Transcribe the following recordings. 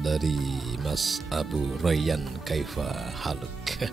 dari Mas Abu Royan Kaifa Haluk.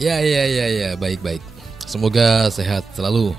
ya ya ya ya baik baik. Semoga sehat selalu.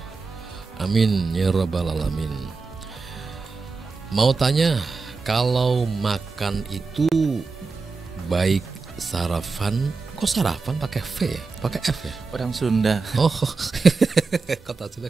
Amin ya rabbal alamin. Mau tanya kalau makan itu baik sarapan kok sarapan pakai V ya? Pakai F ya? Orang Sunda. Oh, kota Sunda.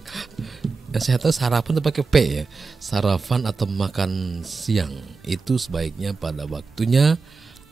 Ya, saya tahu sarapan itu pakai P ya. Sarapan atau makan siang itu sebaiknya pada waktunya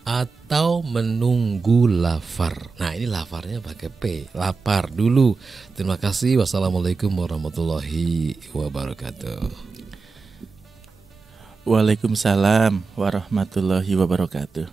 atau menunggu lapar. Nah ini laparnya pakai P, lapar dulu. Terima kasih. Wassalamualaikum warahmatullahi wabarakatuh. Waalaikumsalam warahmatullahi wabarakatuh.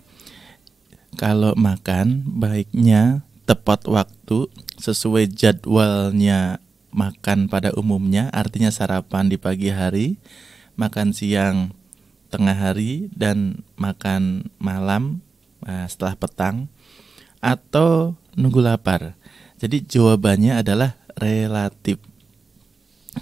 Kalau makan baiknya tepat waktu sesuai jadwalnya makan pada umumnya, artinya sarapan di pagi hari, makan siang tengah hari dan makan malam nah, setelah petang atau nunggu lapar. Jadi jawabannya adalah relatif.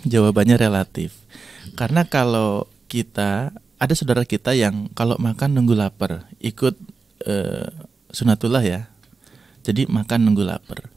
Jawabannya relatif. Karena kalau kita ada saudara kita yang kalau makan nunggu lapar, ikut eh, sunatullah ya. Jadi makan nunggu lapar.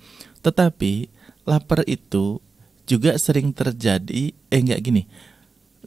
Tetapi lapar itu juga sering terjadi eh enggak gini.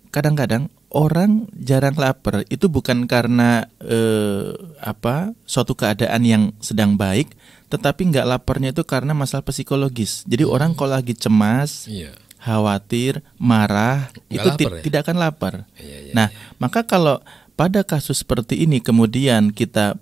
Kadang-kadang orang jarang lapar itu bukan karena eh, apa suatu keadaan yang sedang baik, tetapi enggak laparnya itu karena masalah psikologis. Jadi orang kalau lagi cemas, Iya. khawatir, marah, Nggak itu ti- lapar ya? tidak akan lapar. Iya, iya, nah, maka kalau pada kasus seperti ini kemudian kita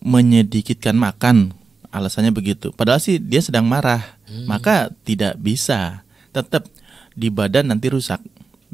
menyedikitkan makan, alasannya begitu. Padahal sih dia sedang marah, Hmm. maka tidak bisa. Tetap di badan nanti rusak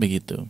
begitu.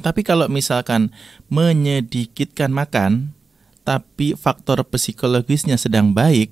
Tapi kalau misalkan menyedikitkan makan, tapi faktor psikologisnya sedang baik,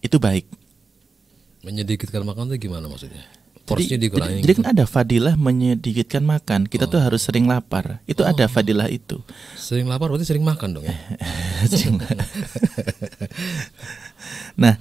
itu baik. Menyedikitkan makan itu gimana maksudnya? Jadi, Porsinya jadi, dikurangi. jadi gitu? kan ada fadilah menyedikitkan makan. Kita tuh harus sering lapar. Itu ada fadilah itu. Sering lapar berarti sering makan dong ya? Nah,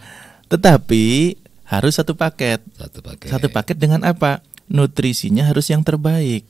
tetapi harus satu paket. Satu pakai. Satu paket dengan apa? Nutrisinya harus yang terbaik.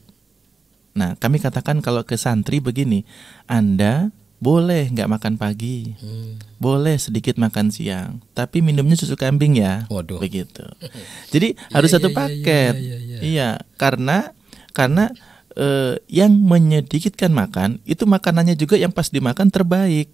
Nah, kami katakan kalau ke santri begini, Anda boleh nggak makan pagi, Hmm. boleh sedikit makan siang, tapi minumnya susu kambing ya. Waduh. Begitu. Jadi Iya, harus iya, satu iya, paket. iya, iya, iya. Iya, karena karena eh, yang menyedikitkan makan itu makanannya juga yang pas dimakan terbaik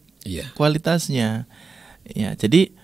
kualitasnya. Ya, jadi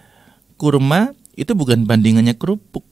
kurma itu bukan bandingannya kerupuk.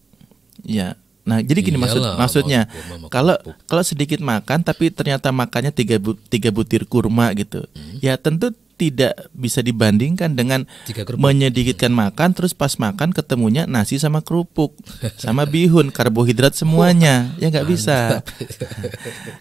Ya. Nah, jadi gini maksud Iyalah, maksudnya mau kurma, mau kalau kalau sedikit makan tapi ternyata makannya tiga, bu- tiga butir kurma gitu. Hmm. Ya tentu tidak bisa dibandingkan dengan menyedikitkan makan terus pas makan ketemunya nasi sama kerupuk sama bihun karbohidrat semuanya. Ya nggak bisa.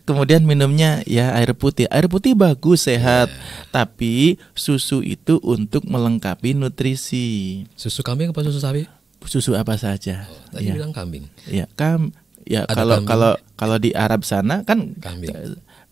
Kemudian minumnya ya air putih. Air putih bagus sehat. Tapi susu itu untuk melengkapi nutrisi. Susu kambing apa susu sapi? susu apa saja. Tadi ya bilang kambing. ya kam ya Ada kalau kambing. kalau kalau di Arab sana kan Kambing.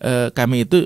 eh, kami itu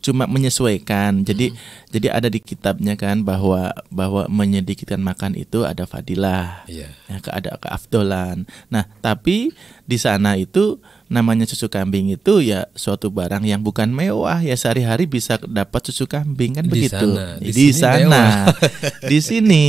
cuma menyesuaikan. Jadi jadi ada di kitabnya kan bahwa bahwa menyedikitkan makan itu ada fadilah. Iya. Ya, ada keafdolan. Nah, tapi di sana itu namanya susu kambing itu ya suatu barang yang bukan mewah ya sehari-hari bisa dapat susu kambing kan Di begitu. sana. Di Di, sini sana. di sini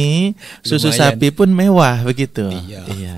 susu Lumayan. sapi pun mewah begitu. Iya. iya.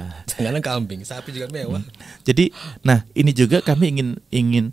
Kambing, sapi juga mewah. Jadi, nah ini juga kami ingin ingin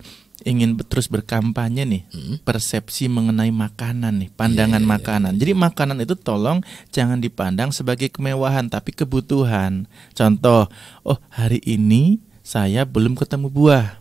ingin terus berkampanye nih Hmm. persepsi mengenai makanan nih, pandangan Iya, iya, makanan. Jadi makanan itu tolong jangan dipandang sebagai kemewahan tapi kebutuhan. Contoh, oh hari ini saya belum ketemu buah,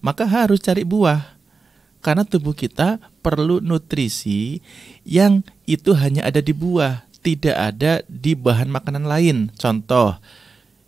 maka harus cari buah. Karena tubuh kita perlu nutrisi yang itu hanya ada di buah, tidak ada di bahan makanan lain. Contoh,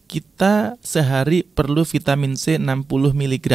kita sehari perlu vitamin C 60 mg.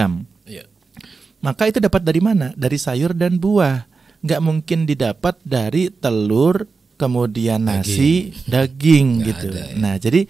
Maka itu dapat dari mana? Dari sayur dan buah. Nggak mungkin didapat dari telur, kemudian nasi, daging, Nggak gitu. ada ya. Nah, jadi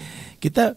kita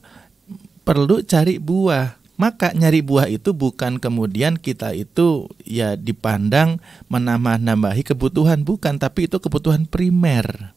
perlu cari buah. Maka nyari buah itu bukan kemudian kita itu ya dipandang menambah-nambahi kebutuhan bukan, tapi itu kebutuhan primer.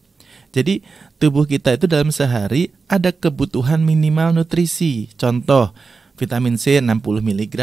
Jadi tubuh kita itu dalam sehari ada kebutuhan minimal nutrisi. Contoh, vitamin C 60 mg,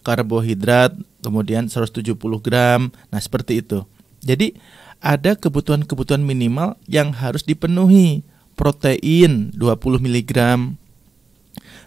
karbohidrat kemudian 170 gram. Nah, seperti itu. Jadi ada kebutuhan-kebutuhan minimal yang harus dipenuhi. Protein 20 mg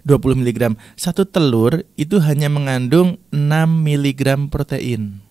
20 mg. Satu telur itu hanya mengandung 6 mg protein.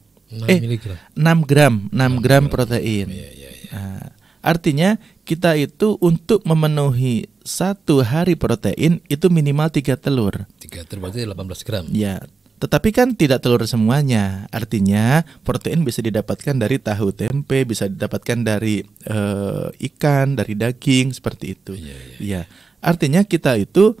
6 Eh, miligram. 6 gram, 6 gram protein. Iya, iya, iya. Nah, artinya kita itu untuk memenuhi satu hari protein itu minimal tiga telur. Tiga telur berarti 18 gram. Ya, tetapi kan tidak telur semuanya. Artinya protein bisa didapatkan dari tahu tempe, bisa didapatkan dari eh, ikan, dari daging seperti itu. Iya, Ya, artinya kita itu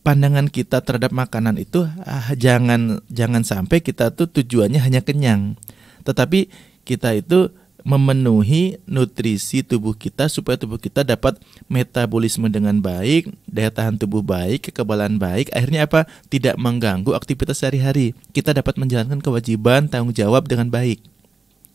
pandangan kita terhadap makanan itu ah, jangan jangan sampai kita tuh tujuannya hanya kenyang, tetapi kita itu memenuhi nutrisi tubuh kita supaya tubuh kita dapat metabolisme dengan baik, daya tahan tubuh baik, kekebalan baik, akhirnya apa? Tidak mengganggu aktivitas sehari-hari. Kita dapat menjalankan kewajiban tanggung jawab dengan baik.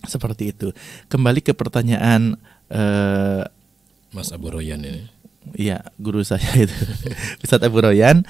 Seperti itu. Kembali ke pertanyaan eh, Mas Abu Royan ini. Iya, guru saya itu Ustadz Abu Royan.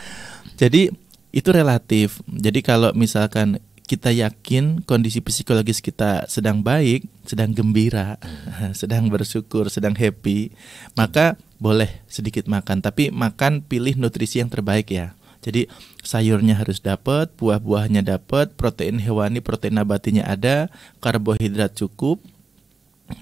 Jadi itu relatif. Jadi kalau misalkan kita yakin kondisi psikologis kita sedang baik, sedang gembira, sedang bersyukur, sedang happy, maka boleh sedikit makan. Tapi makan pilih nutrisi yang terbaik ya. Jadi sayurnya harus dapat, buah-buahnya dapat, protein hewani, protein nabatinya ada, karbohidrat cukup,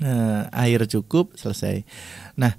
eh, air cukup, selesai. Nah,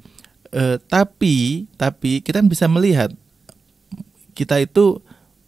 eh, tapi tapi kita bisa melihat kita itu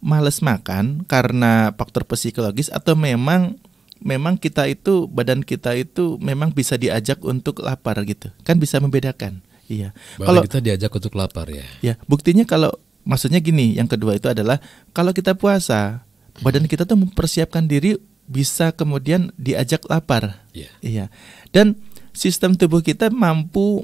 males makan karena faktor psikologis atau memang memang kita itu badan kita itu memang bisa diajak untuk lapar gitu kan bisa membedakan iya Kalau kita diajak untuk lapar ya. ya buktinya kalau maksudnya gini yang kedua itu adalah kalau kita puasa badan kita tuh mempersiapkan diri bisa kemudian diajak lapar Iya. Iya. Dan sistem tubuh kita mampu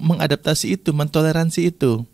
mengadaptasi itu, mentoleransi itu.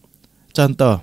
Contoh,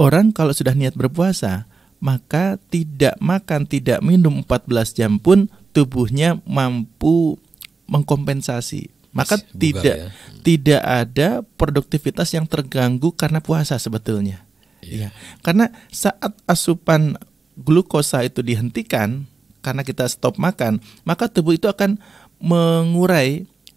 orang kalau sudah niat berpuasa, maka tidak makan, tidak minum 14 jam pun tubuhnya mampu mengkompensasi. Maka Masih tidak ya. tidak ada produktivitas yang terganggu karena puasa sebetulnya. Iya. Iya. Karena saat asupan glukosa itu dihentikan karena kita stop makan, maka tubuh itu akan mengurai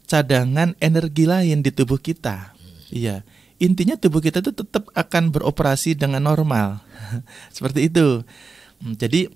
cadangan energi lain di tubuh kita. Iya. Intinya tubuh kita itu tetap akan beroperasi dengan normal. Seperti itu. Hmm, Jadi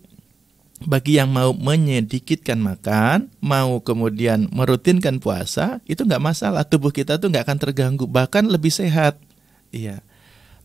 bagi yang mau menyedikitkan makan, mau kemudian merutinkan puasa, itu nggak masalah. Tubuh kita tuh nggak akan terganggu, bahkan lebih sehat. Iya.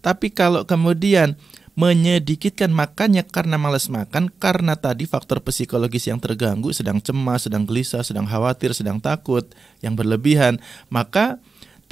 Tapi kalau kemudian menyedikitkan makannya karena malas makan, karena tadi faktor psikologis yang terganggu, sedang cemas, sedang gelisah, sedang khawatir, sedang takut, yang berlebihan, maka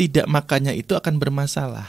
tidak makannya itu akan bermasalah.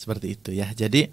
Seperti itu ya. Jadi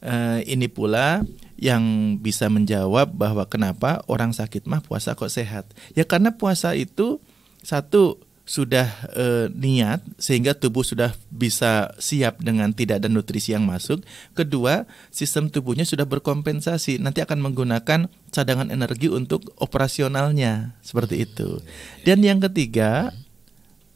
eh, ini pula yang bisa menjawab bahwa kenapa orang sakit mah puasa kok sehat. Ya karena puasa itu satu sudah eh, niat sehingga tubuh sudah bisa siap dengan tidak ada nutrisi yang masuk. Kedua, sistem tubuhnya sudah berkompensasi, nanti akan menggunakan cadangan energi untuk operasionalnya seperti itu. Dan yang ketiga,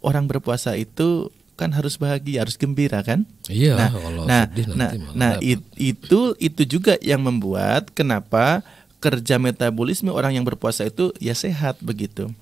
orang berpuasa itu kan harus bahagia, harus gembira kan? Iya, nah, kalau nah, sedih nah, nanti malah nah, repot. it- itu itu juga yang membuat kenapa kerja metabolisme orang yang berpuasa itu ya sehat begitu.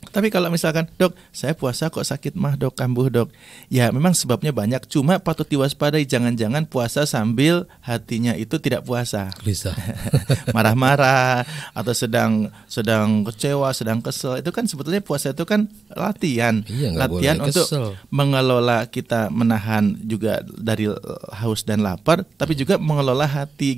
Tapi kalau misalkan dok, saya puasa kok sakit mah dok, kambuh dok. Ya memang sebabnya banyak. Cuma patut diwaspadai jangan-jangan puasa sambil hatinya itu tidak puasa, Gelisah. marah-marah atau sedang sedang kecewa, sedang kesel. Itu kan sebetulnya puasa itu kan latihan, Iya, latihan boleh untuk kesel. mengelola kita menahan juga dari haus dan lapar, tapi juga mengelola hati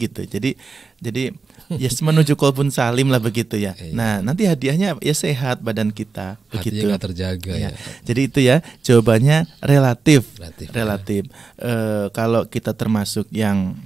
gitu. Jadi jadi ya menuju kolbun salim lah begitu ya. Iya. Nah nanti hadiahnya ya sehat badan kita Hatinya begitu. nggak terjaga ya. Ya. Jadi itu ya jawabannya relatif. Relatif, ya. Relatif. Eh, kalau kita termasuk yang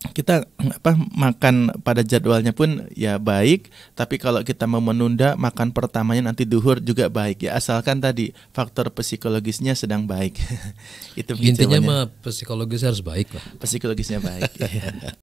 kita apa makan pada jadwalnya pun ya baik tapi kalau kita mau menunda makan pertamanya nanti duhur juga baik ya asalkan tadi faktor psikologisnya sedang baik itu Intinya mah psikologis harus baik lah. psikologisnya baik Iya.